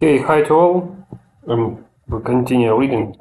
Okay, hi to all. Um, we'll continue reading.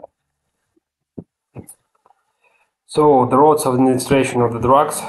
So, the routes of administration of the drugs,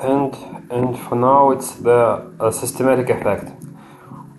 and and for now it's the uh, systematic effect.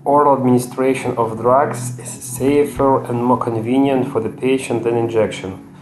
Oral administration of drugs is safer and more convenient for the patient than injection.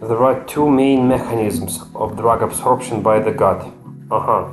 There are two main mechanisms of drug absorption by the gut. Uh huh.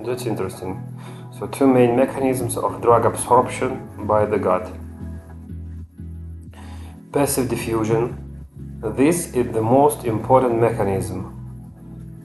That's interesting. So, two main mechanisms of drug absorption by the gut. Passive diffusion. This is the most important mechanism.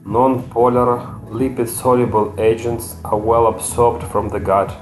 Non-polar lipid-soluble agents are well absorbed from the gut,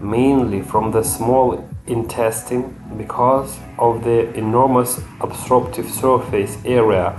mainly from the small intestine because of the enormous absorptive surface area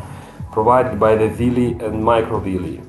provided by the villi and microvilli.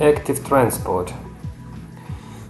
Active transport.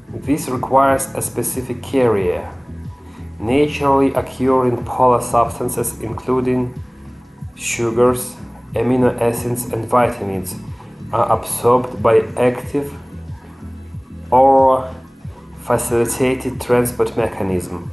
This requires a specific carrier. Naturally occurring polar substances, including sugars, amino acids, and vitamins, are absorbed by active or facilitated transport mechanism.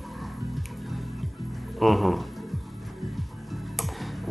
Mhm.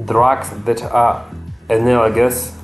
Drugs that are analogous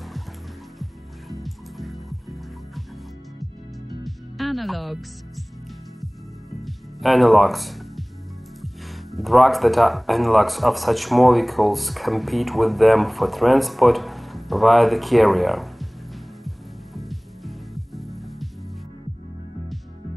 Analogs. Drugs that are analogs of such molecules compete with them for transport via the carrier.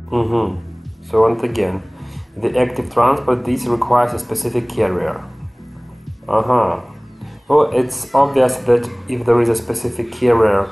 hmm So once again, the active transport this requires a specific carrier. Uh-huh. Well, it's obvious that if there is a specific carrier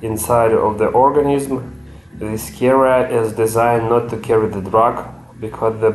inside of the organism, this carrier is designed not to carry the drug because the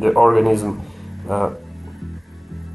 the organism uh,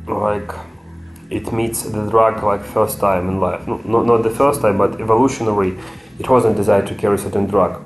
like it meets the drug like first time in life. No, not, not the first time, but evolutionary, it wasn't designed to carry certain drug.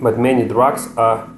But many drugs are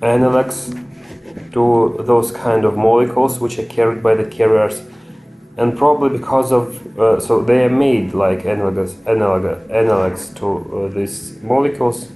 analogs to those kind of molecules which are carried by the carriers and probably because of uh, so they are made like analogs analog, analogs to uh, these molecules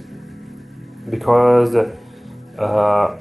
because uh,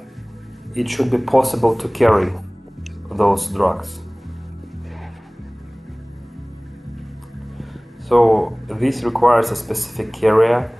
it should be possible to carry those drugs so this requires a specific carrier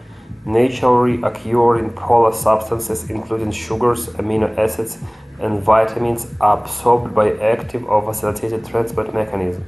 naturally occurring polar substances including sugars amino acids and vitamins are absorbed by active or facilitated transport mechanism.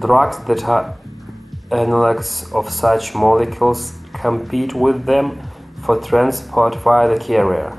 Drugs that are analogs of such molecules compete with them for transport via the carrier.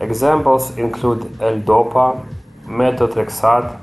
Examples include L-DOPA, methotrexate,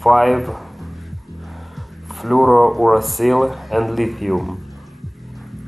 5-fluorouracil, and lithium,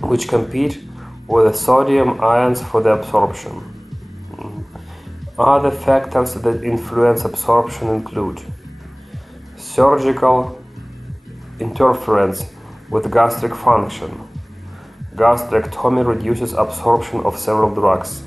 which compete with the sodium ions for the absorption. Other factors that influence absorption include surgical interference with gastric function. Gastrectomy reduces absorption of several drugs.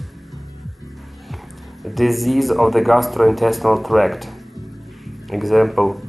Disease of the gastrointestinal tract. Example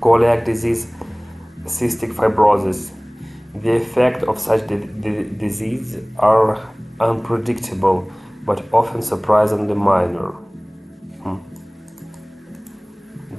celiac disease, cystic fibrosis. The effect of such di- di- disease are unpredictable but often surprisingly minor. Hmm.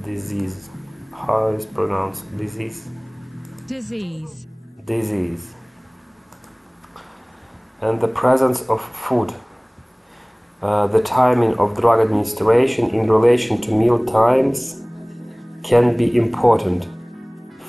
Disease. How is pronounced? Disease? Disease. Disease. And the presence of food. Uh, the timing of drug administration in relation to meal times can be important.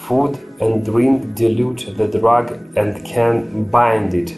Food and drink dilute the drug and can bind it,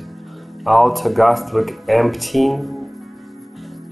alter gastric emptying,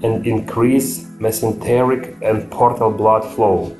and increase mesenteric and portal blood flow.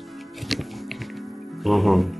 Mhm.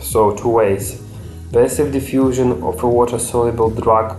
So, two ways passive diffusion of a water soluble drug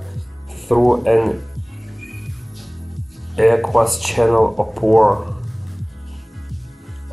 through an aqueous channel or pore.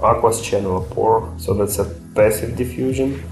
Aqueous channel or pore, so that's a passive diffusion.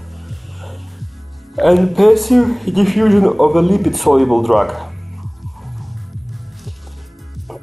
And passive diffusion of a lipid soluble drug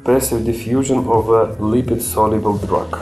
passive diffusion of a lipid-soluble drug.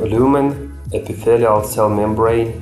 Lumen epithelial cell membrane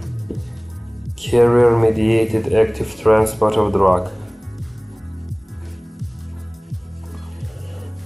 Carrier mediated active transport of drug.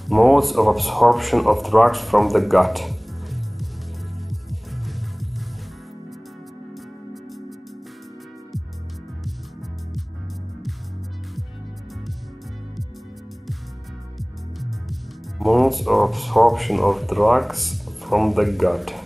Modes of absorption of drugs from the gut. Modes of absorption of drugs from the gut.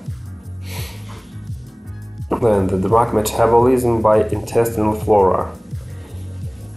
Then the drug metabolism by intestinal flora.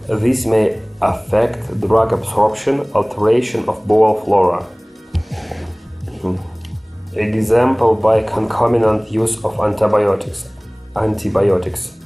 This may affect drug absorption, alteration of bowel flora. Example by concomitant use of antibiotics. Antibiotics.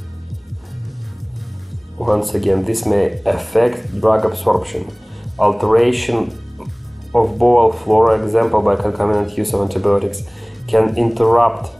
Once again, this may affect drug absorption, alteration of bowel flora. Example by concomitant use of antibiotics can interrupt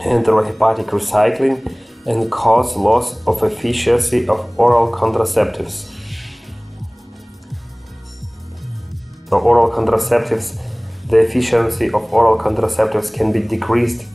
enterohepatic recycling and cause loss of efficiency of oral contraceptives. So oral contraceptives, the efficiency of oral contraceptives can be decreased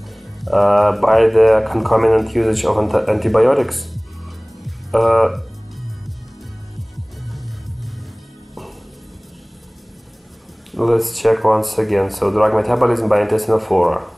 uh, by the concomitant usage of anti- antibiotics. Uh, let's check once again. So drug metabolism by intestinal flora.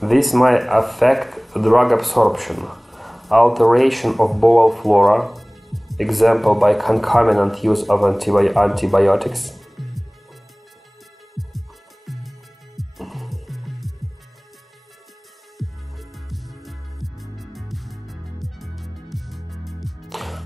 This may affect drug absorption, alteration of bowel flora, example by concomitant use of antibi- antibiotics.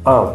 Ah,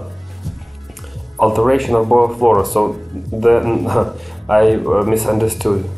alteration of bowel flora. So the I uh, misunderstood.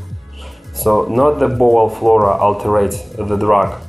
So not the bowel flora alterates the drug,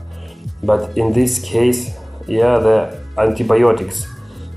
but in this case, yeah, the antibiotics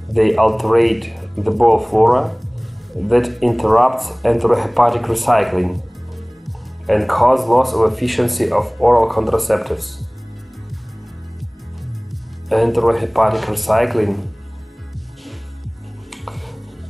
they alterate the bowel flora that interrupts enterohepatic recycling and cause loss of efficiency of oral contraceptives. Enterohepatic recycling.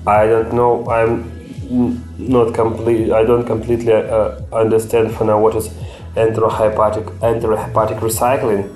I don't know. I'm not complete. I don't completely uh, understand for now what is enterohepatic enterohepatic recycling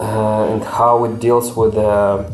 uh, and how it deals with the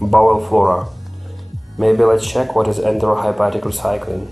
bowel flora. Maybe let's check what is enterohepatic recycling.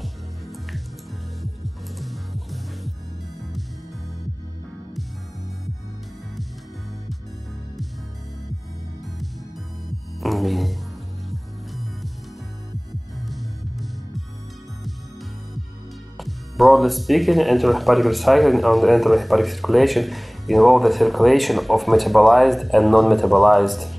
Broadly speaking, enterohepatic recycling and enterohepatic circulation involve the circulation of metabolized and non-metabolized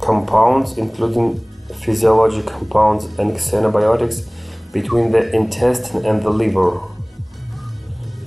compounds, including physiologic compounds and xenobiotics, between the intestine and the liver.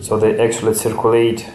So they actually circulate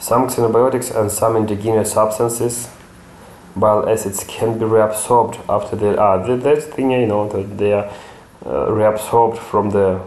some xenobiotics and some endogenous substances bile acids can be reabsorbed after they ah that, that thing I know that they are uh, reabsorbed from the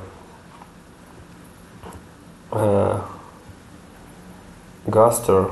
uh, gaster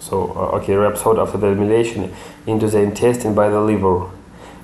so uh, okay reabsorbed after the elimination into the intestine by the liver.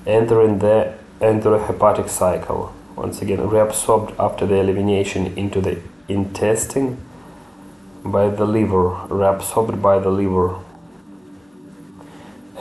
Entering the enterohepatic cycle. Once again reabsorbed after the elimination into the intestine by the liver. Reabsorbed by the liver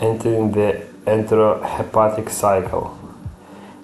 entering the enterohepatic cycle.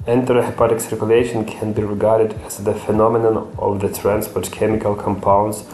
Enterohepatic circulation can be regarded as the phenomenon of the transport chemical compounds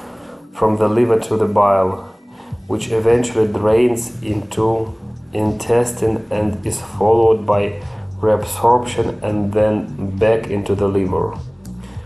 from the liver to the bile, which eventually drains into intestine and is followed by reabsorption and then back into the liver.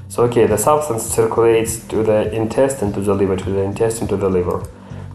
So okay, the substance circulates to the intestine to the liver, to the intestine to the liver.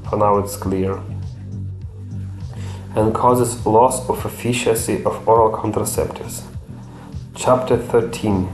For now it's clear and causes loss of efficacy of oral contraceptives. Chapter 13.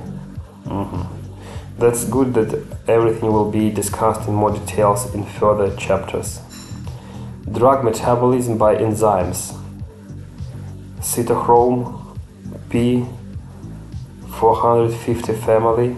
Mhm. That's good that everything will be discussed in more details in further chapters. Drug metabolism by enzymes. Cytochrome P 450 family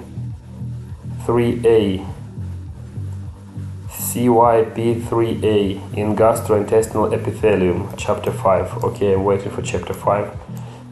3A CYP3A in gastrointestinal epithelium, chapter 5. Okay, I'm waiting for chapter 5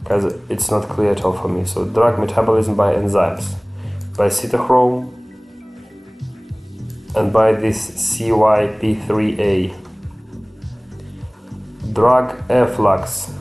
because it's not clear at all for me. So, drug metabolism by enzymes by cytochrome and by this CYP3A. Drug efflux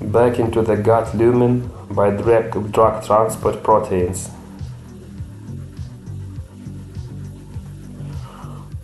back into the gut lumen by drug, drug transport proteins.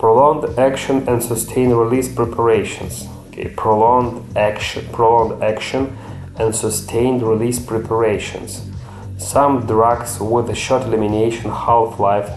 Prolonged action and sustained release preparations. Okay, prolonged action, prolonged action and sustained release preparations. Some drugs with a short elimination half-life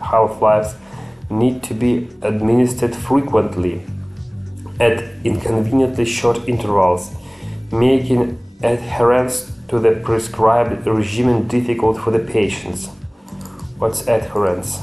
half-lives need to be administered frequently at inconveniently short intervals, making adherence to the prescribed regimen difficult for the patients. What's adherence?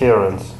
Adherence.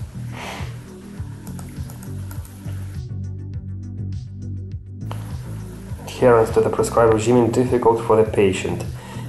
Adherence. Adherence to the prescribed regimen difficult for the patient.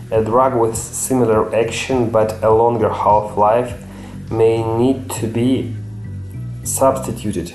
A drug with similar action but a longer half-life may need to be substituted.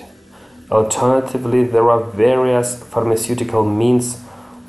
Alternatively, there are various pharmaceutical means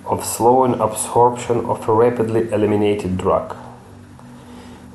of slowing absorption of a rapidly eliminated drug.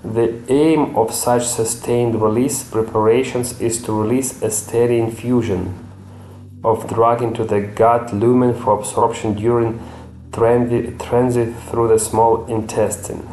The aim of such sustained release preparations is to release a steady infusion of drug into the gut lumen for absorption during transit, through the small intestine.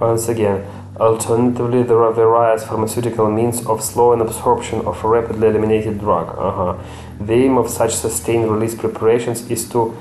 Once again, alternatively, there are various pharmaceutical means of slowing absorption of a rapidly eliminated drug. Uh-huh. The aim of such sustained release preparations is to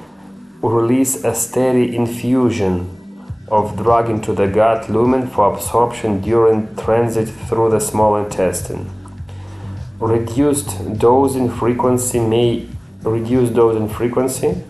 release a steady infusion of drug into the gut lumen for absorption during transit through the small intestine. Reduced dosing frequency may reduce dosing frequency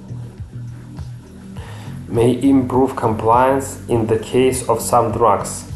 may improve compliance in the case of some drugs.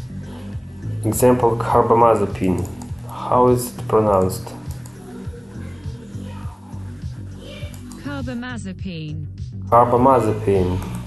Example carbamazepine. How is it pronounced? Carbamazepine. Carbamazepine.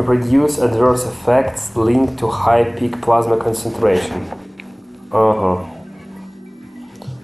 Reduce adverse effects linked to high peak plasma concentration. Uh-huh.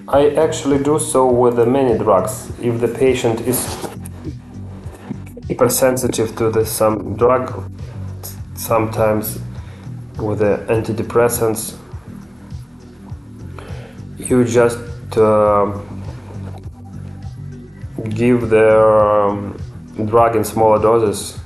I actually do so with many drugs. If the patient is hypersensitive to the some drug, sometimes with the antidepressants, you just uh, give the um, drug in smaller doses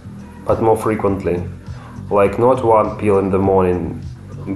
but more frequently. Like not one pill in the morning,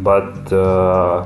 but uh,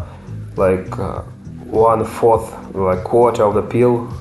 like uh, one fourth, like quarter of the pill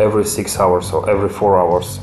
every six hours or every four hours.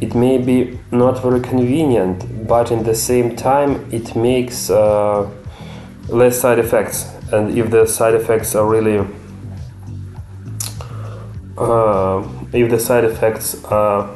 It may be not very convenient, but in the same time, it makes uh, less side effects. And if the side effects are really, uh, if the side effects are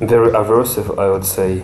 very aversive, I would say,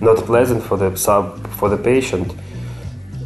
not pleasant for the sub for the patient.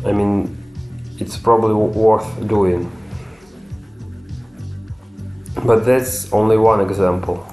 I mean, it's probably worth doing. But that's only one example.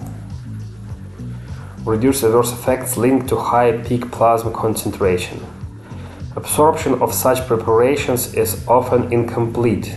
Reduce adverse effects linked to high peak plasma concentration. Absorption of such preparations is often incomplete,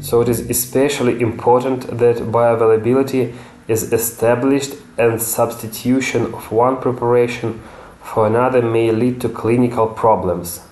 so it is especially important that bioavailability is established and substitution of one preparation for another may lead to clinical problems.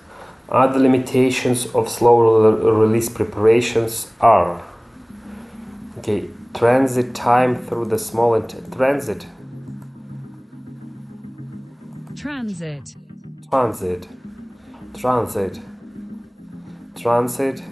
Other limitations of slow release preparations are okay, transit time through the small int- transit. Transit. transit. Transit. Transit.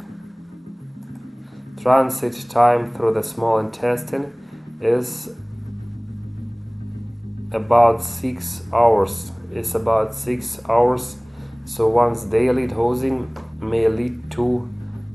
Transit time through the small intestine is about 6 hours is about 6 hours so one's daily dosing may lead to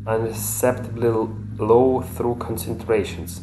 unacceptably low through concentrations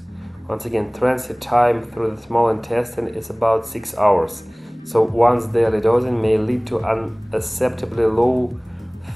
once again transit time through the small intestine is about 6 hours so one's daily dosing may lead to unacceptably low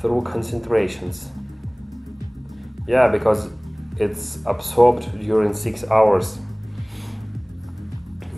through concentrations. Yeah, because it's absorbed during 6 hours.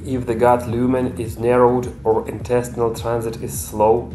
If the gut lumen is narrowed or intestinal transit is slow,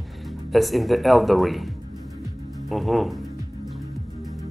as in the elderly. Mhm.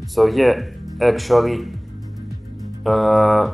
So yeah, actually uh,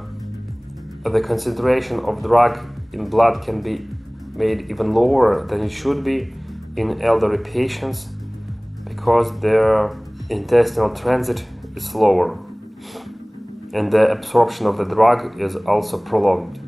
the concentration of drug in blood can be made even lower than it should be in elderly patients because their intestinal transit is slower and the absorption of the drug is also prolonged.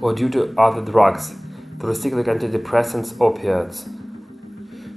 Or due to other drugs, tricyclic antidepressants, opiates.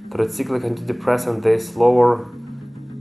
Tricyclic antidepressant they slower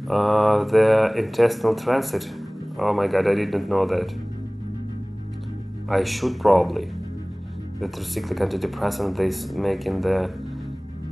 uh, the intestinal transit. Oh my god, I didn't know that. I should probably. The tricyclic antidepressant is making the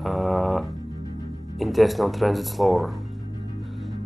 uh, intestinal transit slower.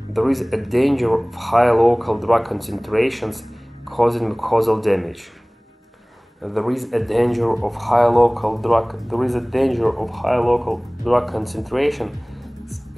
There is a danger of high local drug concentrations causing mucosal damage. There is a danger of high local drug. There is a danger of high local drug concentration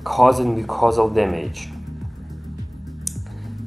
causing mucosal damage.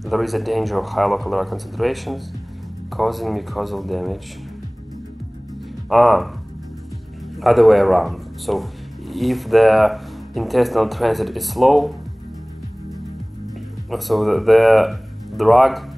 There is a danger of high local drug concentrations causing mucosal damage. Ah, other way around. So, if the intestinal transit is slow, so the, the drug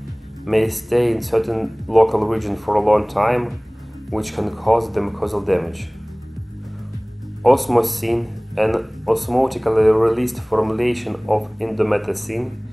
may stay in certain local region for a long time, which can cause the mucosal damage. Osmosin, an osmotically released formulation of indomethacin,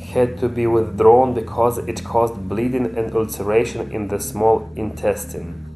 had to be withdrawn because it caused bleeding and ulceration in the small intestine.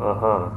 Uh huh.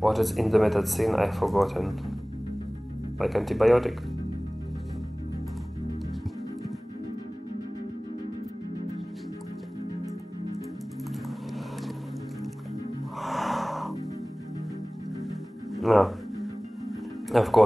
What is indomethacin? I've forgotten. Like antibiotic?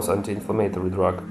Course, anti-inflammatory drug.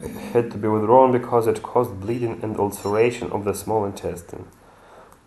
It had to be withdrawn because it caused bleeding and ulceration of the small intestine.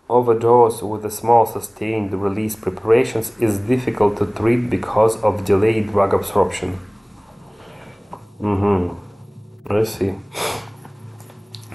Overdose with the small sustained release preparations is difficult to treat because of delayed drug absorption. Mm-hmm. I see.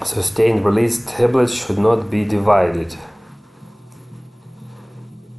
Sustained release tablets should not be divided.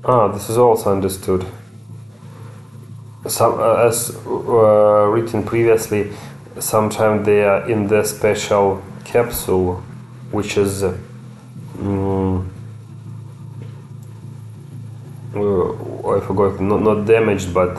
Ah, this is also understood. Some, uh, as uh, written previously, sometimes they are in the special capsule, which is mm, uh, I forgot, not, not damaged, but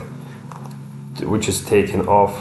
which is taken off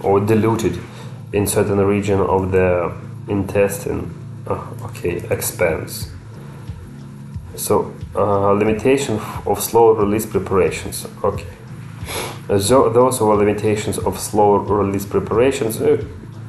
or diluted in certain region of the intestine. Oh, okay, expands. So uh, limitation of slow release preparations. Okay. So those were limitations of slow release preparations. Uh,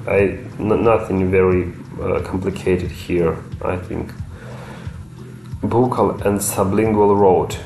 I n- nothing very uh, complicated here. I think buccal and sublingual route.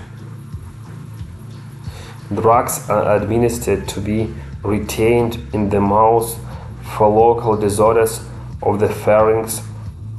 Drugs are administered to be retained in the mouth for local disorders of the pharynx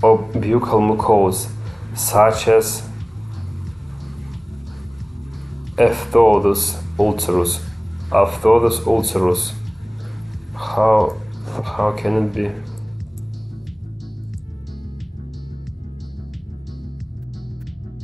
or buccal mucosa, such as Aphthodus ulcerus. Aphthodus ulcerus. How how can it be?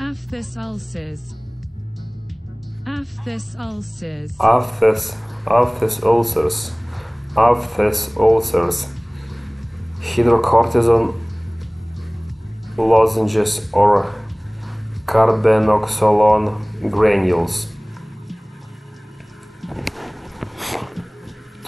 Aphthous ulcers. Aphthous ulcers. Aphthous, aphthous ulcers. Aphthous ulcers. Hydrocortisone lozenges or carbenoxolone granules.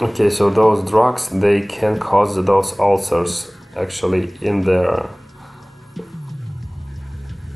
Okay, so those drugs they can cause those ulcers actually in their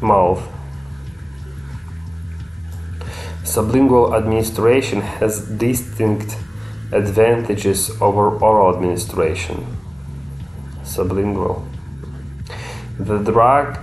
mouth. Sublingual administration has distinct advantages over oral administration. Sublingual. The drug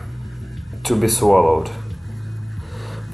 to be swallowed.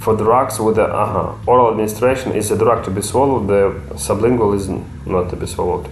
For drugs with the uh oral administration is a drug to be swallowed, the sublingual is not to be swallowed.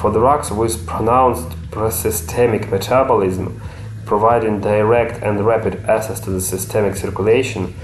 For drugs with pronounced prosystemic metabolism, providing direct and rapid access to the systemic circulation,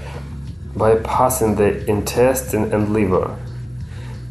by bypassing the intestine and liver.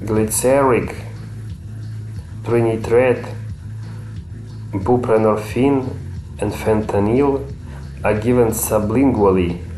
Glyceryl, trinitrate, buprenorphine, and fentanyl are given sublingually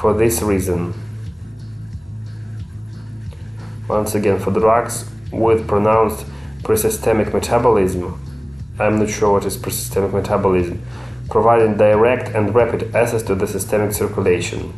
for this reason. Once again, for drugs with pronounced presystemic metabolism, I'm not sure what is presystemic metabolism, providing direct and rapid access to the systemic circulation.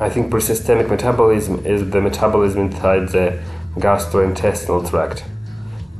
I think presystemic metabolism is the metabolism inside the gastrointestinal tract.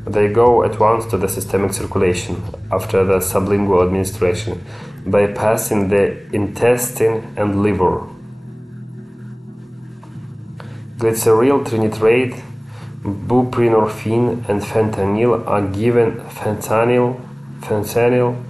They go at once to the systemic circulation after the sublingual administration, bypassing the intestine and liver. Glyceryl trinitrate, buprenorphine, and fentanyl are given fentanyl, fentanyl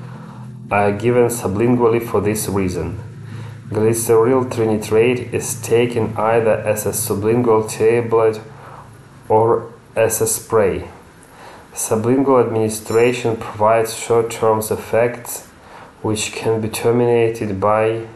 are given sublingually for this reason. Glyceryl trinitrate is taken either as a sublingual tablet or as a spray. Sublingual administration provides short-term effects which can be terminated by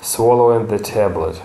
swallowing the tablet.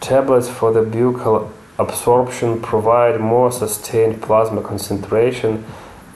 Tablets for the buccal absorption provide more sustained plasma concentration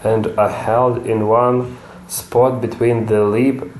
and are held in one spot between the lip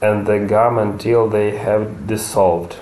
and the gum until they have dissolved.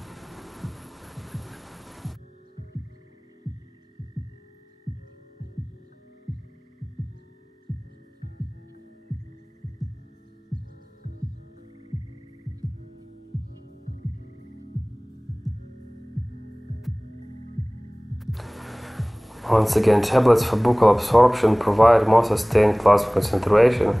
Once again, tablets for buccal absorption provide more sustained plasma concentration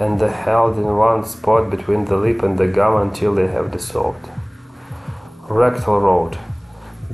and are held in one spot between the lip and the gum until they have dissolved. Rectal route.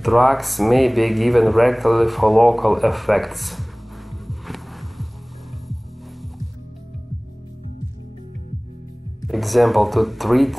Drugs may be given rectally for local effects. Example to treat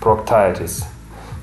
proctitis.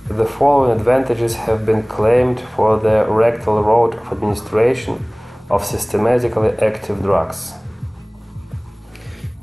The following advantages have been claimed for the rectal route of administration of systematically active drugs.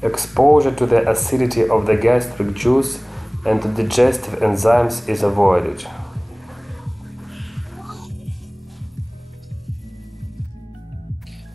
Exposure to the acidity of the gastric juice and to digestive enzymes is avoided.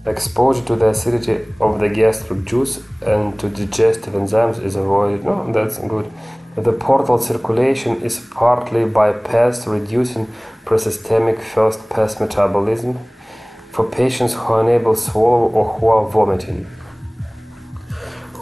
Exposure to the acidity of the gastric juice and to digestive enzymes is avoided. No, that's good. The portal circulation is partly bypassed, reducing presystemic first pass metabolism for patients who are unable to swallow or who are vomiting.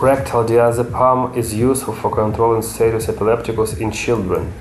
Rectal diazepam is useful for controlling status epilepticus in children.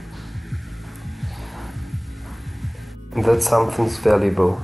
That's something valuable.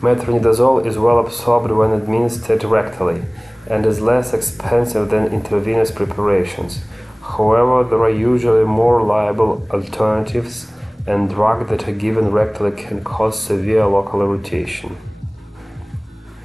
Metronidazole is well absorbed when administered rectally and is less expensive than intravenous preparations. However, there are usually more reliable alternatives, and drugs that are given rectally can cause severe local irritation.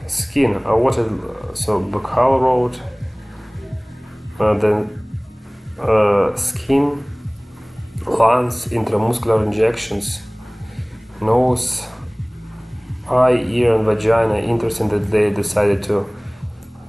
Skin. Uh, what is so buccal road? Uh, then uh, skin, lungs, intramuscular injections, nose, eye, ear, and vagina. Interesting that they decided to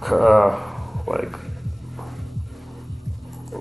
uh, like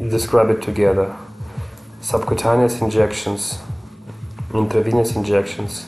describe it together. Subcutaneous injections, intravenous injections,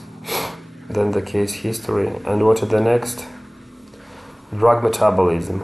then the case history, and what are the next? Drug metabolism.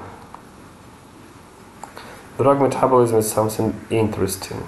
Drug metabolism is something interesting.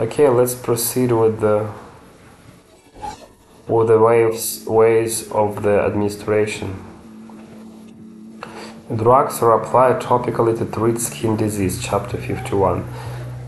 Okay, let's proceed with the with the ways ways of the administration. Drugs are applied topically to treat skin disease, chapter 51.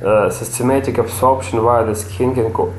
Uh, systematic absorption via the skin can, co-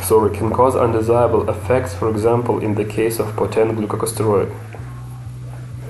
sorry, can cause undesirable effects, for example, in the case of potent glucocorticosteroid,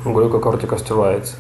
glucocorticosteroids.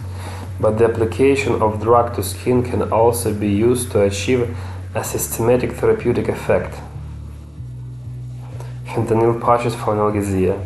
But the application of drug to skin can also be used to achieve a systematic therapeutic effect. Fentanyl patches for analgesia.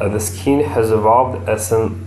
Uh, the skin has evolved as an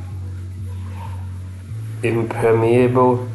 impermeable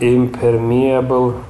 impermeable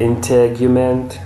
integument.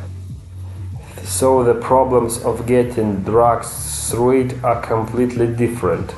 So the problems of getting drugs through it are completely different.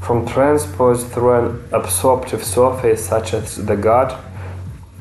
From transport through an absorptive surface such as the gut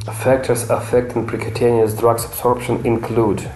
factors affecting percutaneous drugs absorption include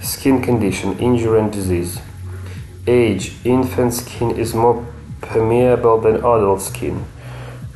skin condition injury and disease age, infant skin is more permeable than adult skin.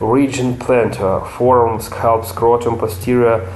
Region plantar, forearm, scalp, scrotum, posterior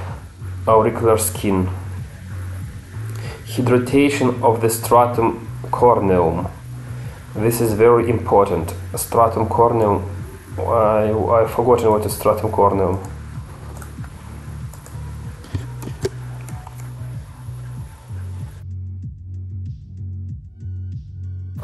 auricular skin. Hydratation of the stratum corneum. This is very important. Stratum corneum. I, I've forgotten what is stratum corneum.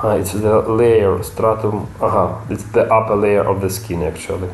Ah, it's the layer, stratum. Aha, it's the upper layer of the skin actually.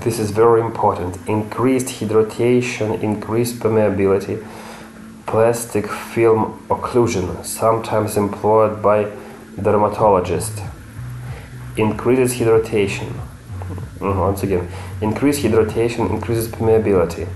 This is very important. Increased hydration, increased permeability, plastic film occlusion, sometimes employed by dermatologists. Increases hydration. Mhm, Once again, increased hydration increases permeability.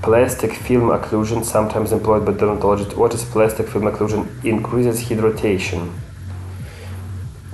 Plastic film occlusion, sometimes employed by dermatologists. What is plastic film occlusion? Increases hydration.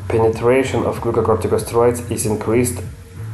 Penetration of glucocorticosteroids is increased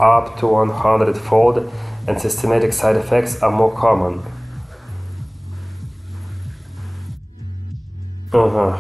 up to 100 fold and systematic side effects are more common. Uh-huh.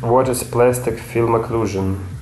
What is plastic film occlusion?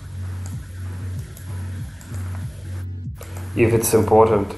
If it's important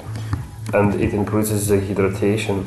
and it increases the hydration.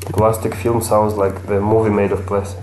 Plastic film sounds like the movie made of plastic.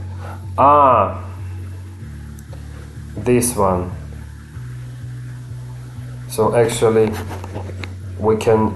Ah, this one. So actually, we can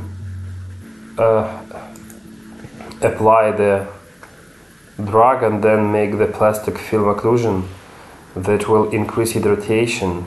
uh, apply the drug and then make the plastic film occlusion that will increase hydration.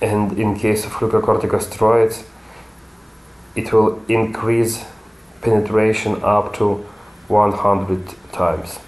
And in case of glucocorticosteroids, it will increase penetration up to 100 times.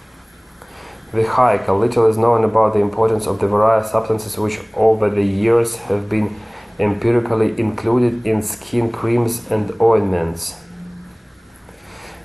Vehicle. Little is known about the importance of the various substances which over the years have been empirically included in skin creams and ointments.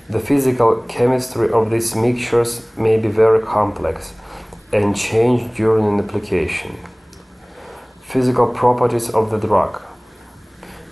The physical chemistry of these mixtures may be very complex and change during an application. Physical properties of the drug.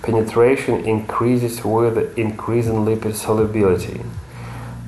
Penetration increases with increasing lipid solubility.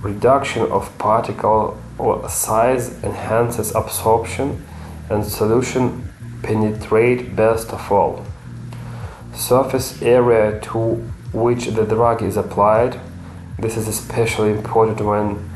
Reduction of particle size enhances absorption and solution penetrate best of all. Surface area to which the drug is applied. This is especially important when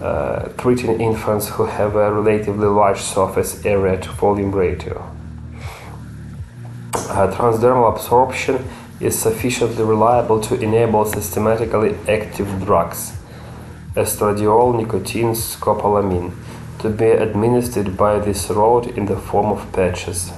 uh, treating infants who have a relatively large surface area to volume ratio. Transdermal absorption is sufficiently reliable to enable systematically active drugs estradiol, nicotine, scopolamine, to be administered by this route in the form of patches.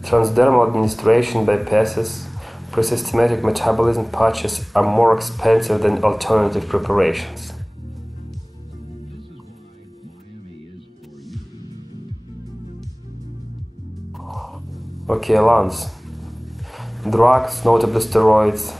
Transdermal administration by passes pre-systematic metabolism patches are more expensive than alternative preparations. Okay, Lance. Drugs, notably steroids,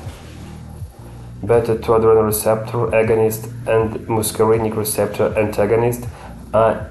beta 2 adrenergic receptor agonist and muscarinic receptor antagonist are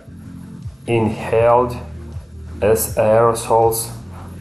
inhaled as aerosols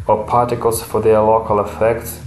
or particles for their local effects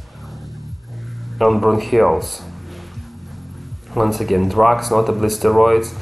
on bronchioles. Once again, drugs, notably steroids,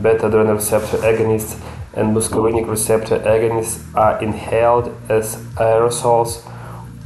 beta adrenergic receptor agonists, and muscarinic receptor agonists are inhaled as aerosols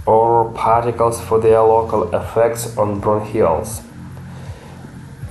or particles for their local effects on bronchioles.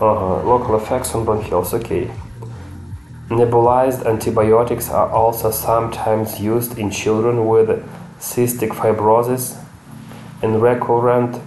Uh, local effects on bronchioles, okay. Nebulized antibiotics are also sometimes used in children with cystic fibrosis and recurrent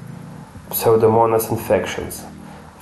pseudomonas infections.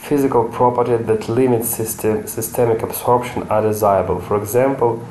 Physical properties that limit system, systemic absorption are desirable. For example,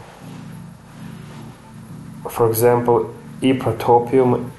for example, ipratropium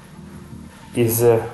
is a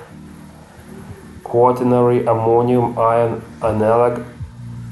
quaternary ammonium ion analog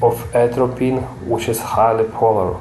of atropine, which is highly polar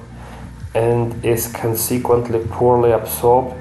and is consequently poorly absorbed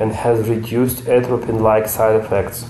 and has reduced atropine like side effects.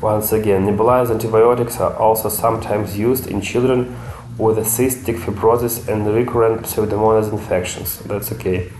Once again, nebulized antibiotics are also sometimes used in children with cystic fibrosis and recurrent pseudomonas infections. That's okay.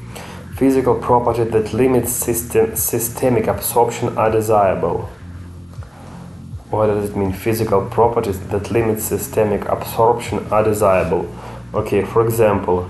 Physical properties that limit system, systemic absorption are desirable. what does it mean? Physical properties that limit systemic absorption are desirable. Okay, for example,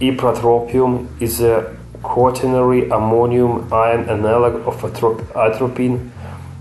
ipratropium is a quaternary ammonium ion analog of atrop- atropine,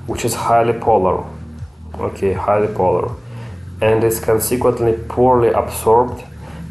which is highly polar. Okay, highly polar, and is consequently poorly absorbed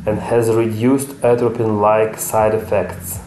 and has reduced atropine-like side effects.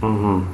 Mhm.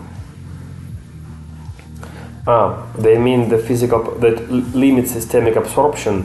Ah, they mean the physical that limits systemic absorption,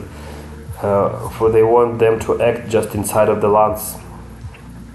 uh, for they want them to act just inside of the lungs,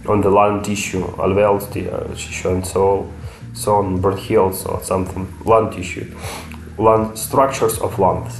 on the lung tissue, alveolar uh, tissue, and so so on, bronchioles or something, lung tissue, lung structures of lungs,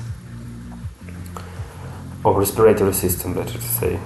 of respiratory system, better to say.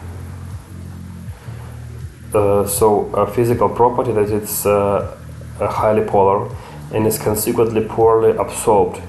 Uh, so a physical property that it's uh, highly polar and is consequently poorly absorbed.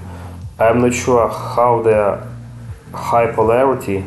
I'm not sure how the high polarity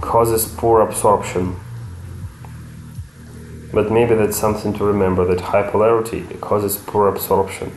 causes poor absorption. But maybe that's something to remember that high polarity causes poor absorption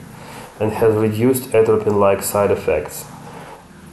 and has reduced atropine like side effects.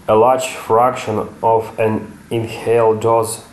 A large fraction of an inhaled dose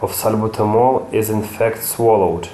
of salbutamol is in fact swallowed.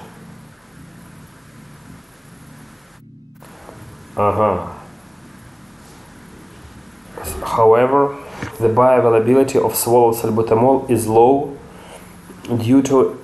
Uh-huh. However, the bioavailability of swallowed salbutamol is low due to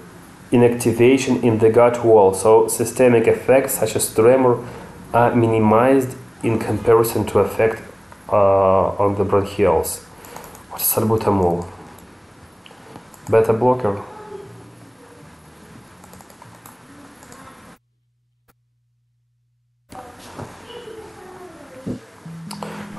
inactivation in the gut wall, so systemic effects such as tremor are minimized in comparison to effect uh, on the bronchioles. What's salbutamol? Beta blocker.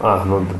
Ah, not the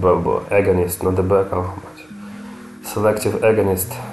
agonist, not the Becal, but selective agonist.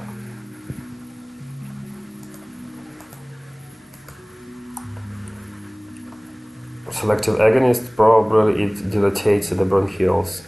Selective agonist probably it dilates the bronchioles.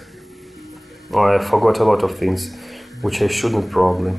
Oh, I forgot a lot of things, which I shouldn't probably.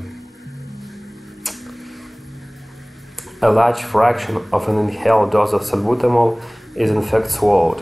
A large fraction of an inhaled dose of salbutamol is in fact swallowed.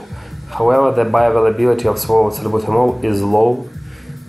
However, the bioavailability of swallowed salbutamol is low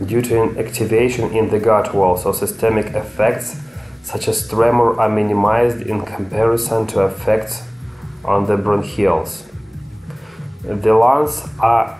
due to an activation in the gut wall, so systemic effects such as tremor are minimized in comparison to effects on the bronchioles. The lungs are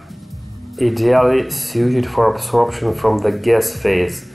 ideally suited for absorption from the gas phase,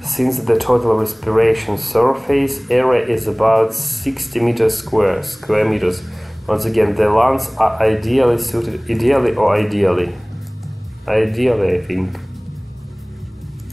since the total respiration surface area is about 60 meters square square meters. Once again, the lungs are ideally suited, ideally or ideally, ideally, I think,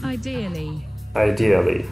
Ideally. ideally,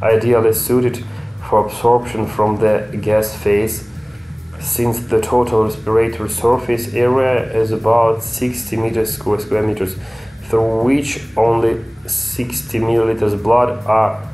ideally suited for absorption from the gas phase, since the total respiratory surface area is about 60 meters square square meters, through which only 60 milliliters blood are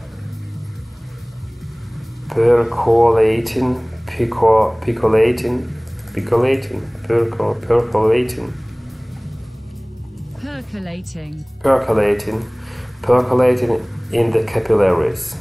percolating, pico, picoulating, picoulating, perco, percolating, Percolating. percolating, percolating in the capillaries.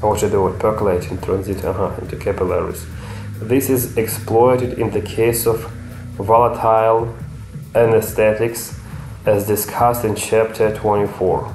I want to do it, percolating, transit uh into capillaries. This is exploited in the case of volatile anesthetics as discussed in chapter 24.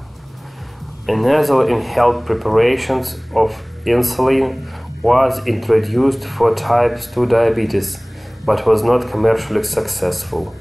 A nasal inhaled preparations of insulin was introduced for type 2 diabetes but was not commercially successful.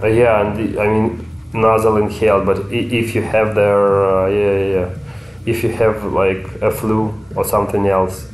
Uh, yeah, and the, I mean nasal inhaled, but if you have their uh, yeah, yeah, yeah, if you have like a flu or something else,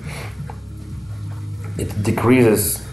it decreases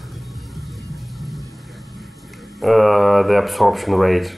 uh, the absorption rate.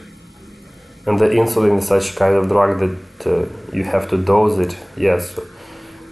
And the insulin is such kind of drug that uh, you have to dose it. Yes,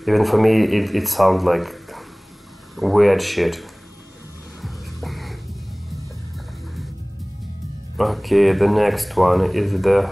even for me, it, it sounds like weird shit. Okay, the next one is the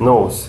nose.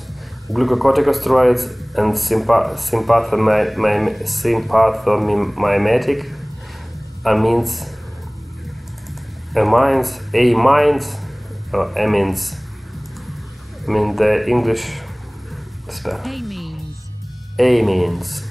Glucocorticosteroids and sympa- sympathomimetic amines, amines, amines, or amines. I mean the English spell. Amines. amines.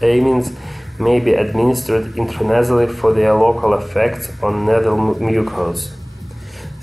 Amines may be administered intranasally for their local effects on nasal mu- mucose.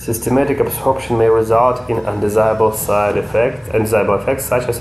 Systematic absorption may result in undesirable side effects, undesirable effects such as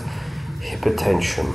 hypertension.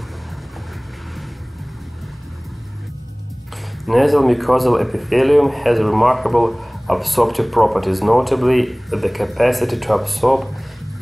Nasal mucosal epithelium has remarkable absorptive properties, notably the capacity to absorb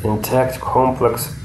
intact complex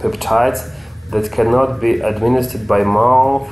peptides that cannot be administered by mouth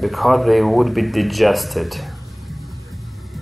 because they would be digested.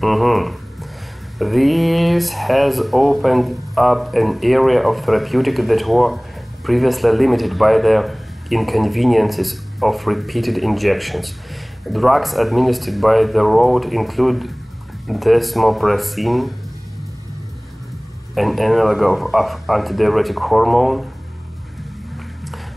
Mhm. This has opened up an area of therapeutic that were previously limited by the inconveniences of repeated injections. Drugs administered by the road include desmopressin, an analog of, of antidiuretic hormone,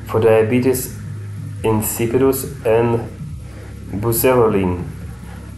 for diabetes insipidus, and buserelin,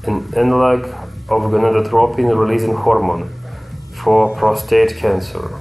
an analog of gonadotropin releasing hormone for prostate cancer.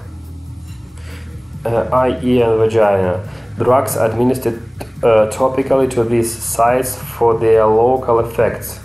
Uh, IE and vagina. Drugs administered uh, topically to these sites for their local effects.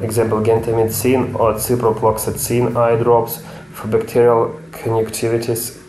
Example gentamicin or ciprofloxacin eye drops for bacterial conjunctivitis,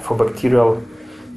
for bacterial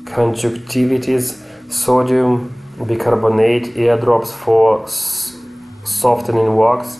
conjunctivitis, sodium bicarbonate ear drops for softening wax,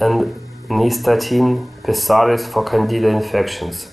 and nystatin pessaries for candida infections.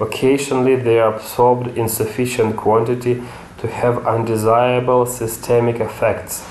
Occasionally, they are absorbed in sufficient quantity to have undesirable systemic effects.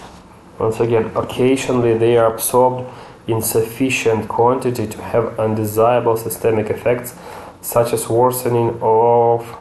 Once again, occasionally they are absorbed in sufficient quantity to have undesirable systemic effects, such as worsening of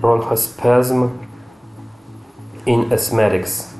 bronchospasm in asthmatics.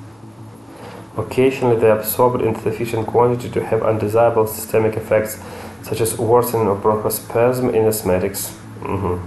Occasionally, they are absorbed in sufficient quantity to have undesirable systemic effects, such as worsening of bronchospasm in asthmatics. Mhm.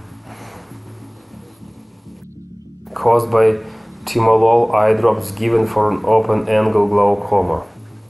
Caused by timolol eye drops given for an open angle glaucoma.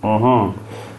Mhm.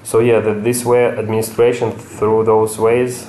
So yeah, that this way administration through those ways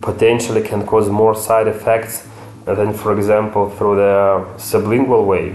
potentially can cause more side effects than, for example, through the sublingual way.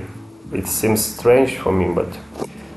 It seems strange for me, but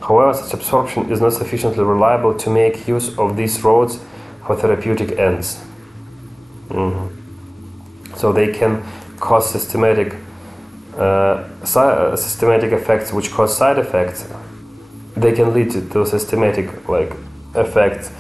however, such absorption is not sufficiently reliable to make use of these roads for therapeutic ends. Mhm. So they can cause systematic uh, si- uh, systematic effects which cause side effects. They can lead to, to systematic like effects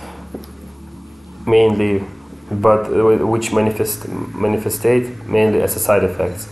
mainly, but uh, which manifest manifestate mainly as a side effects.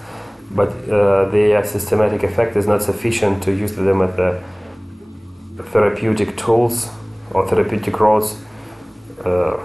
But uh, their systematic effect is not sufficient to use them as the therapeutic tools or therapeutic roads uh,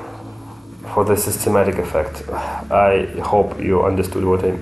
for the systematic effect. I hope you understood what I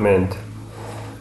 meant.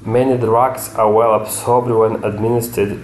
Many drugs are well absorbed when administered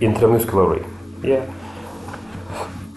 intramuscularly. Yeah.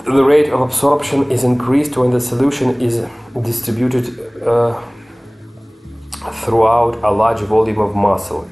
The rate of absorption is increased when the solution is distributed uh, throughout a large volume of muscle.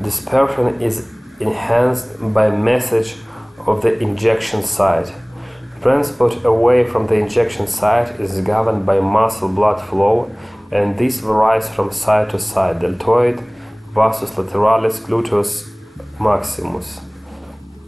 Dispersion is enhanced by message of the injection site. Transport away from the injection site is governed by muscle blood flow, and this varies from side to side Deltoid, vastus lateralis, gluteus maximus.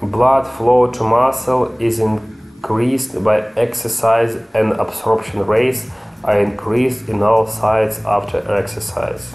Blood flow to muscle is increased by exercise, and absorption rates are increased in all sites after exercise.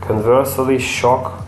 Conversely, shock,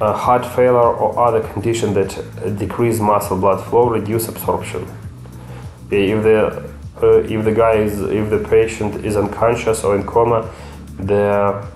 heart failure, or other condition that decrease muscle blood flow reduce absorption. If the uh, if the guy is if the patient is unconscious or in coma, the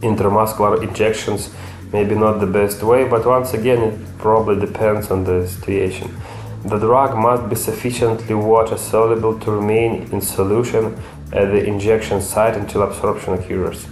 intramuscular injections maybe not the best way, but once again it probably depends on the situation. The drug must be sufficiently water soluble to remain in solution at the injection site until absorption occurs.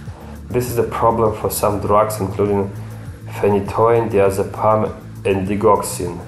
This is a problem for some drugs including phenytoin, diazepam, and digoxin.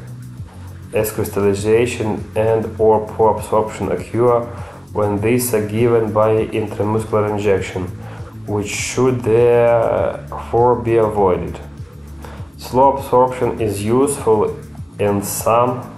As crystallization and or poor absorption occur when these are given by intramuscular injection, which should therefore be avoided. Slow absorption is useful in some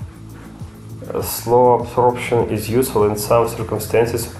slow absorption is useful in some circumstances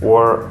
where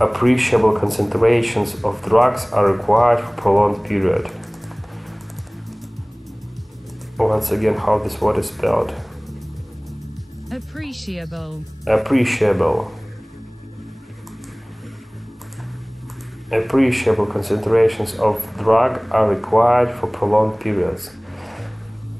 appreciable concentrations of drugs are required for prolonged period. Once again, how this word is spelled. appreciable, Appreciable. Appreciable concentrations of drug are required for prolonged periods.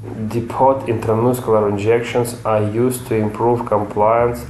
Depot intramuscular injections are used to improve compliance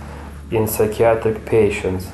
in psychiatric patients.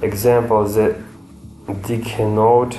Example, the decanoate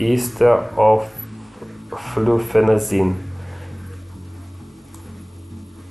ester of fluphenazine,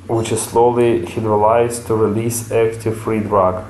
which is slowly hydrolyzed to release active free drug.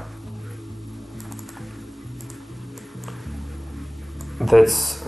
That's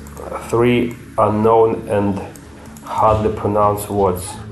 three unknown and hardly pronounced words.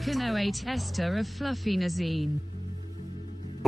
Decanoate ester of fluphenazine,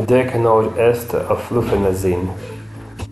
Decanoate ester of fluphenazine.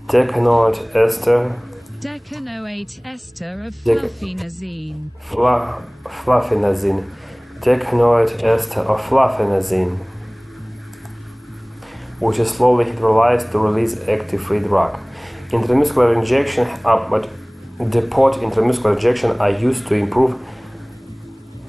Decanoate ester decanoate ester of fluphenazine, fla, fluphenazine. Decanoate ester of fluphenazine, which is slowly hydrolyzed to release active free drug. Intramuscular injection, uh, but depot intramuscular injection are used to improve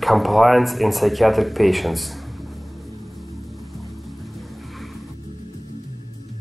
compliance in psychiatric patients.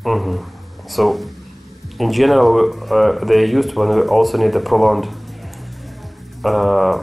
Mhm. So, in general, uh, they are used when we also need the prolonged uh,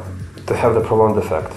to have the prolonged effect.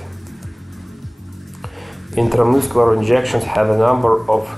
Intramuscular injections have a number of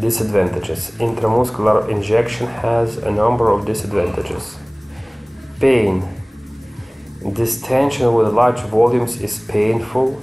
disadvantages. Intramuscular injection has a number of disadvantages. Pain. Distension with large volumes is painful,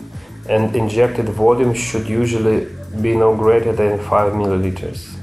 and injected volume should usually be no greater than 5 milliliters.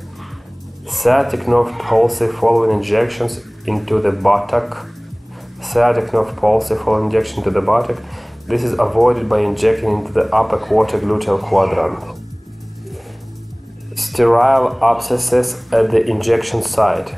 Sciatic nerve palsy following injections into the buttock. Sciatic nerve palsy following injection to the buttock. This is avoided by injecting into the upper quarter gluteal quadrant. Sterile abscesses at the injection site.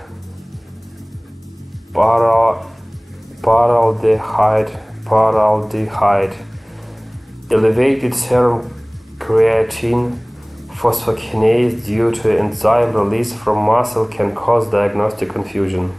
Para, paraldehyde, paraldehyde. Elevated serum creatine phosphokinase due to enzyme release from muscle can cause diagnostic confusion.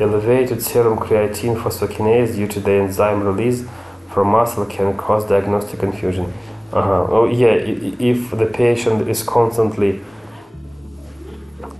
Elevated serum creatine phosphokinase due to the enzyme release from muscle can cause diagnostic confusion. Uh-huh. Oh yeah, i- i- if the patient is constantly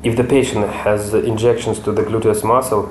if the patient has injections to the gluteus muscle,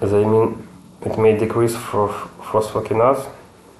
they mean it may decrease for phosphokinase,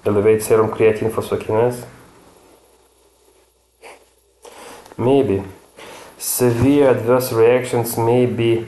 elevate serum creatine phosphokinase. Maybe. Severe adverse reactions may be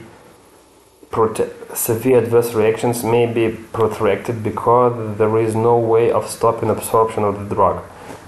severe adverse reactions may be protracted because there is no way of stopping absorption of the drug.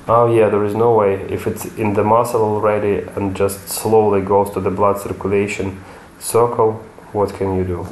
Oh yeah, there is no way. If it's in the muscle already and just slowly goes to the blood circulation circle, what can you do?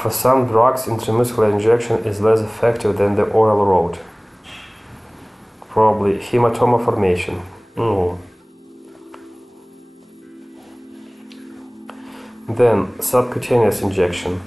For some drugs, intramuscular injection is less effective than the oral route. Probably hematoma formation. Mm. Then, subcutaneous injection.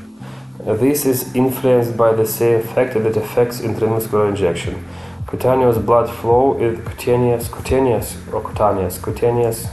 This is influenced by the same factor that affects intramuscular injection. Cutaneous blood flow is cutaneous, cutaneous or cutaneous, cutaneous.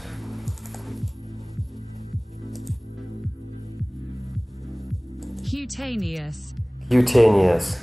Cutaneous, Cutaneous.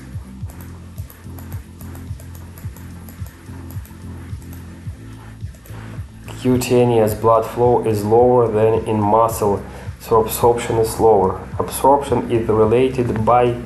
Cutaneous blood flow is lower than in muscle, so absorption is lower. Absorption is related by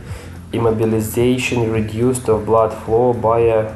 immobilization reduced of blood flow by a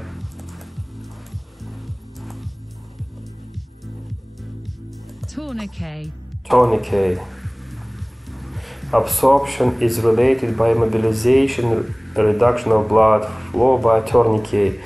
tourniquet, tourniquet. Absorption is related by mobilization, reduction of blood flow by tourniquet,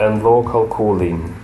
and local cooling.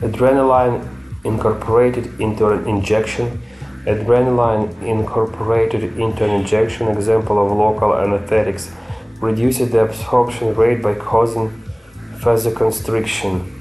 Adrenaline incorporated into an injection. Adrenaline incorporated into an injection, example of local anesthetics, reduces the absorption rate by causing vasoconstriction.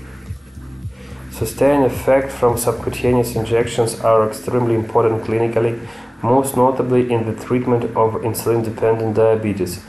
Sustained effect from subcutaneous injections are extremely important clinically, most notably in the treatment of insulin-dependent diabetes.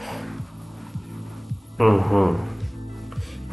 Mhm.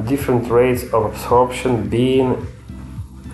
Different rates of absorption being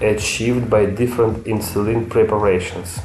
achieved by different insulin preparations.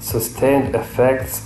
Sustained effects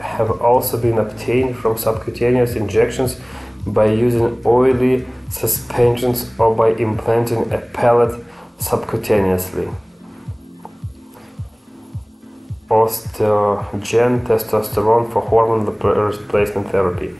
have also been obtained from subcutaneous injections by using oily suspensions or by implanting a pellet subcutaneously. Osteogen testosterone for hormone replacement therapy.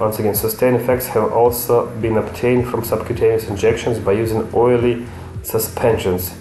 Once again, sustained effects have also been obtained from subcutaneous injections by using oily suspensions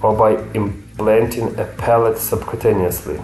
or by implanting a pellet subcutaneously.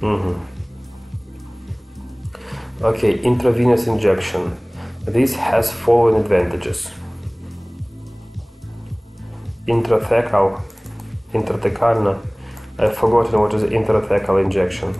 Mhm. Okay, intravenous injection. This has following advantages. Intrathecal, intrathecalna. I've forgotten what is intrathecal injection.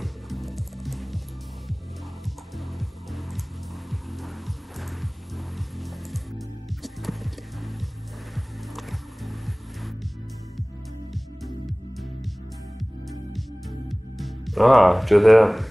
Ah, Judea.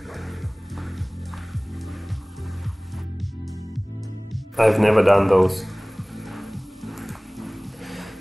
I've never done those.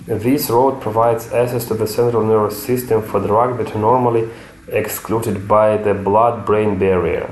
This road provides access to the central nervous system for drugs that are normally excluded by the blood-brain barrier.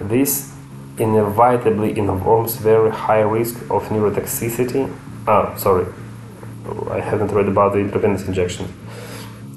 This inevitably involves very high risk of neurotoxicity. Ah, sorry, I haven't read about the intravenous injection.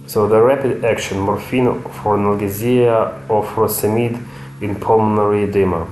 So the rapid action, morphine for analgesia or furosemide in pulmonary edema.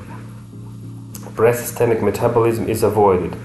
Pre-systemic metabolism is avoided.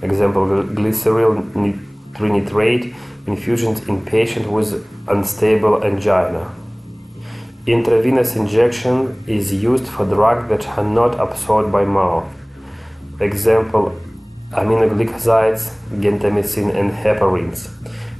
Example, glyceryl trinitrate infusions in patient with unstable angina. Intravenous injection is used for drugs that are not absorbed by mouth. Example, aminoglycosides, gentamicin, and heparins.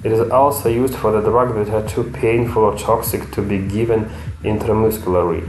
It is also used for the drugs that are too painful or toxic to be given intramuscularly.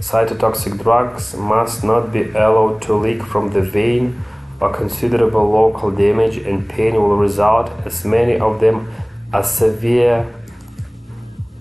Cytotoxic drugs must not be allowed to leak from the vein or considerable local damage and pain will result as many of them are severe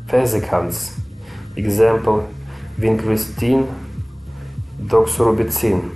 vesicants. Example, vincristine, doxorubicin.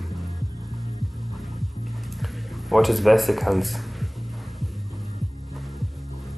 What is vesicants?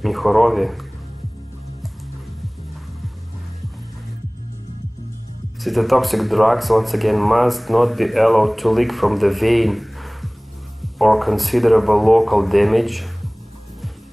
Міхорові. Cytotoxic drugs, once again, must not be allowed to leak from the vein or considerable local damage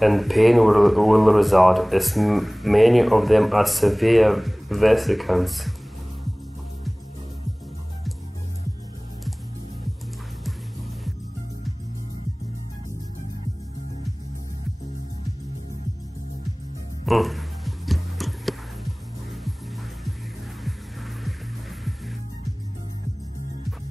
and pain will, will result as many of them are severe vesicants.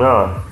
Ah.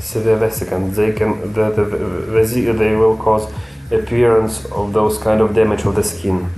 Severe vesicant. They can the, the, the they will cause appearance of those kind of damage of the skin.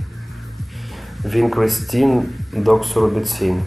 Vincristine, doxorubicin.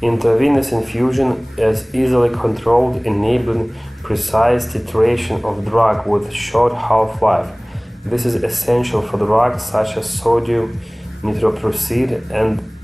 Intravenous infusion is easily controlled, enabling precise titration of drug with short half-life. This is essential for drugs such as sodium nitroprusside and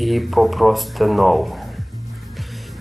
epoprostenol.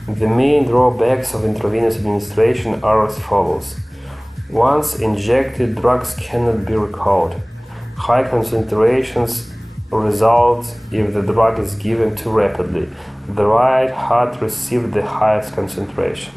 The main drawbacks of intravenous administration are as follows. Once injected, drugs cannot be recalled. High concentrations result if the drug is given too rapidly. The right heart received the highest concentration.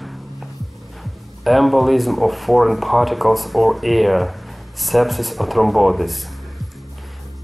Embolism of foreign particles or air, sepsis or thrombosis.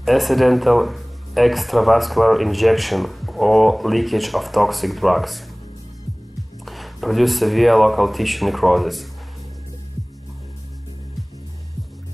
Accidental extravascular injection or leakage of toxic drugs. Produce severe local tissue necrosis.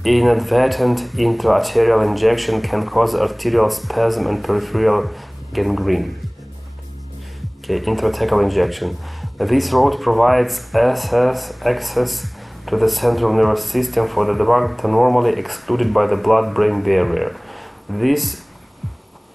Inadvertent intraarterial injection can cause arterial spasm and peripheral gangrene. Okay, intrathecal injection. This route provides access, access to the central nervous system for the drug normally excluded by the blood-brain barrier. This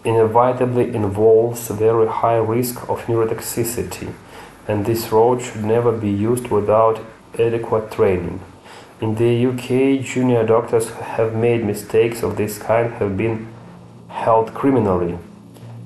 inevitably involves very high risk of neurotoxicity, and this road should never be used without adequate training. In the UK, junior doctors who have made mistakes of this kind have been held criminally,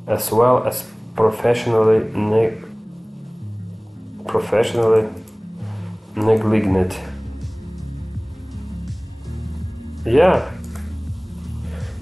as well as professionally ne- professionally negligent. Yeah.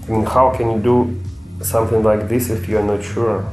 I mean, how can you do something like this if you're not sure?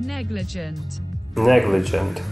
Negligent. Negligent.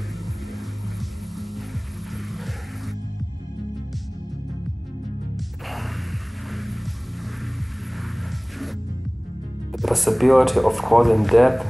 The possibility of causing death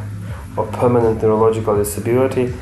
or permanent neurological disability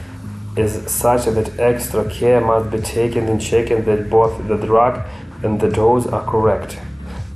is such that extra care must be taken in checking that both the drug and the dose are correct.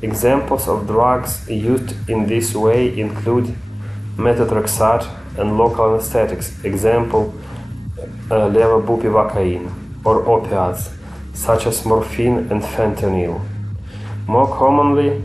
Examples of drugs used in this way include methotrexate and local anesthetics, example uh, levobupivacaine, or opiates such as morphine and fentanyl. More commonly,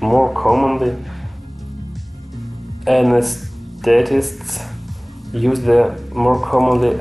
more commonly, anesthetists use the more commonly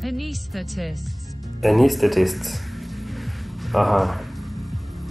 Anesthetists. anesthetists. Uh-huh.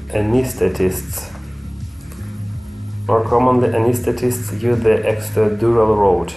Anesthetists. More commonly, anesthetists use the extradural route.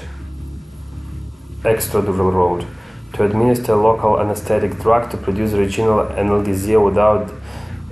Extradural route to administer local anesthetic drug to produce regional analgesia without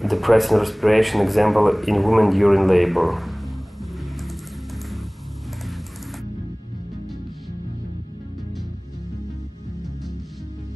depressing respiration, example in women during labor.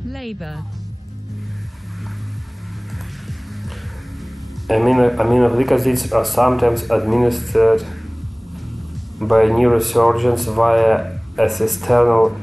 Labor. Amino- Aminoglycosides are sometimes administered by neurosurgeons via a cisternal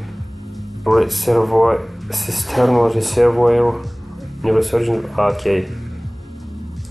reservoir. Cisternal reservoir. Neurosurgeon. Okay.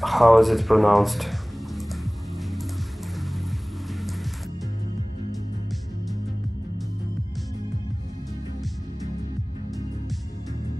How is it pronounced?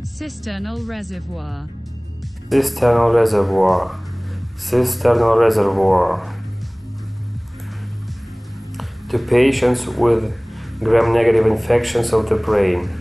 Cisternal reservoir. Cisternal reservoir. Cisternal reservoir. To patients with gram-negative infections of the brain.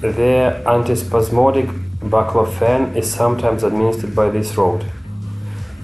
their antispasmodic baclofen is sometimes administered by this route.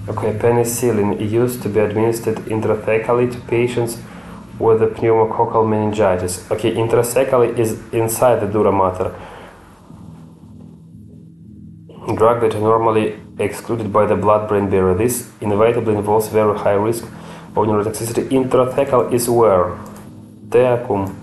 Okay, penicillin used to be administered intrathecally to patients with the pneumococcal meningitis. Okay, intrathecally is inside the dura mater. Drug that are normally excluded by the blood-brain barrier. This inevitably involves very high risk of neurotoxicity. Intrathecal is where? Tecum.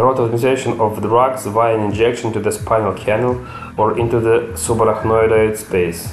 Route of administration of drugs via an injection to the spinal canal or into the subarachnoid space.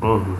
Mhm.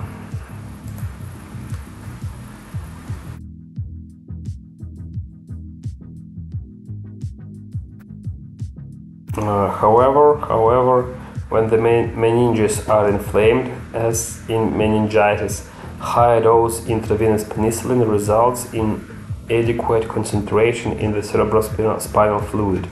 Uh, however, however, when the men- meninges are inflamed, as in meningitis, high dose intravenous penicillin results in adequate concentration in the cerebrospinal fluid.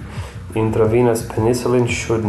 Intravenous penicillin should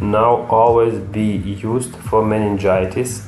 now always be used for meningitis,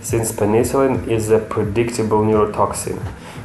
since penicillin is a predictable neurotoxin.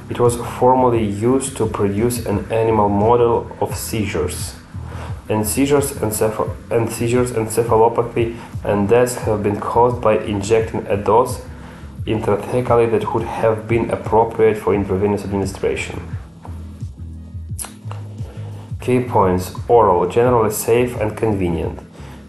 It was formerly used to produce an animal model of seizures and seizures, enceph- and seizures, encephalopathy, and deaths have been caused by injecting a dose intrathecally that would have been appropriate for intravenous administration. Key points oral, generally safe and convenient.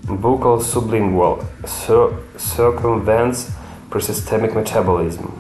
Buccal sublingual cir- circumvents presystemic metabolism.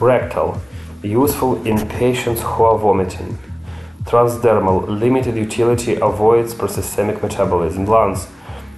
Rectal, useful in patients who are vomiting. Transdermal, limited utility, avoids prosystemic metabolism. Lungs,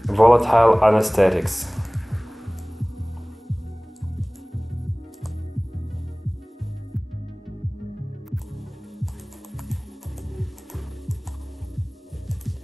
volatile anesthetics.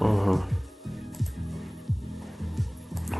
Mhm.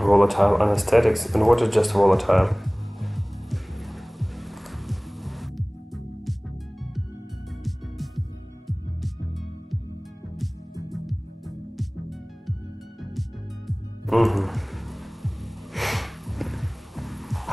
Volatile anesthetics. And what is just volatile?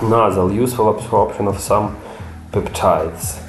Nasal, useful absorption of some peptides.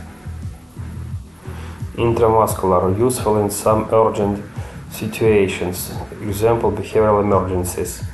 Intramuscular, useful in some urgent situations, example behavioral emergencies.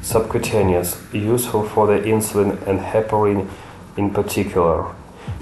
Subcutaneous, useful for the insulin and heparin in particular.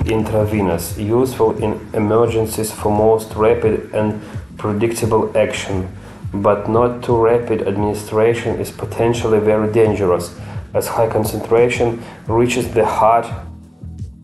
Intravenous, useful in emergencies for most rapid and predictable action, but not too rapid administration is potentially very dangerous as high concentration reaches the heart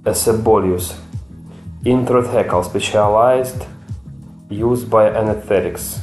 as a bolus. Intrathecal, specialized use by anesthetics.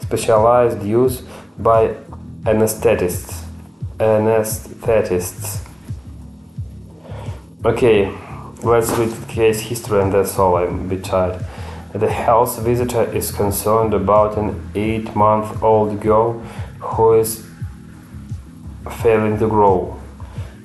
Specialized use by anesthetists. Anesthetists. Okay, let's read case history and that's all. I'm bit tired. The health visitor is concerned about an eight month old girl who is failing to grow.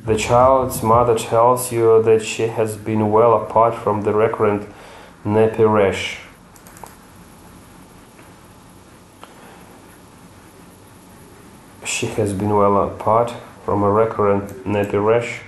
The child's mother tells you that she has been well apart from the recurrent nappy rash. She has been well apart from a recurrent nappy rash.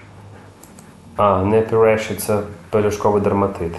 А, nappy rash – це пелюшковий дерматит.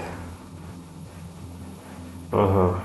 Ага.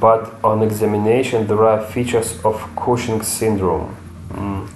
But on examination, there are features of Cushing syndrome. Mm.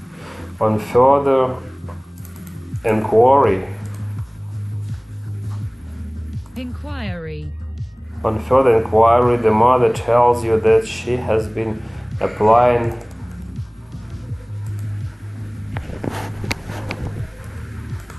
On further inquiry, Inquiry. on further inquiry, the mother tells you that she has been applying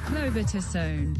Clobetasone.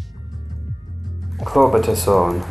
clobetasone.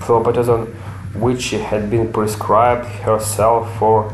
Clobetasone, which she had been prescribed herself for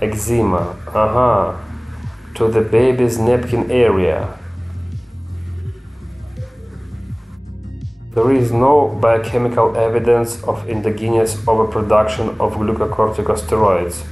eczema. Aha. To the baby's napkin area. There is no biochemical evidence of endogenous overproduction of glucocorticosteroids.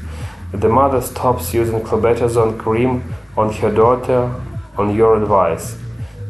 The mother stops using clobetasone cream on her daughter on your advice.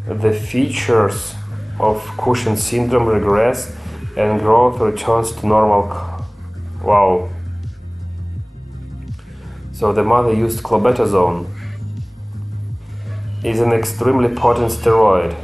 The features of Cushing syndrome regress and growth returns to normal. Wow. So the mother used clobetasone. Is an extremely potent steroid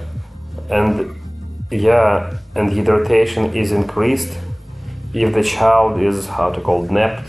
and yeah, and hydration is increased if the child is how to call napped,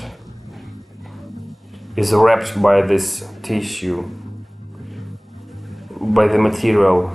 is wrapped by this tissue, by the material,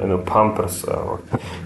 you know, pampers. Uh, or,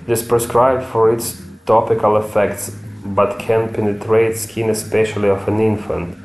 it is prescribed for its topical effects, but can penetrate skin, especially of an infant.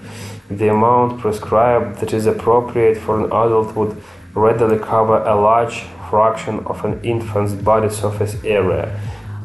The amount prescribed that is appropriate for an adult would readily cover a large fraction of an infant's body surface area.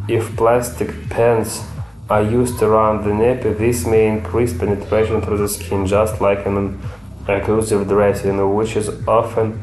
If plastic pens are used around the nappy, this may increase penetration through the skin, just like an occlusive dressing, which is often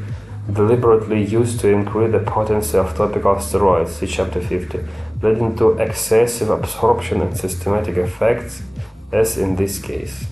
deliberately used to increase the potency of topical steroids, see chapter 50, leading to excessive absorption and systematic effects, as in this case.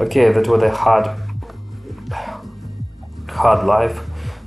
Okay, that was a hard, hard life.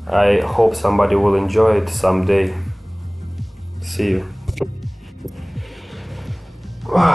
I hope somebody will enjoy it someday. See you.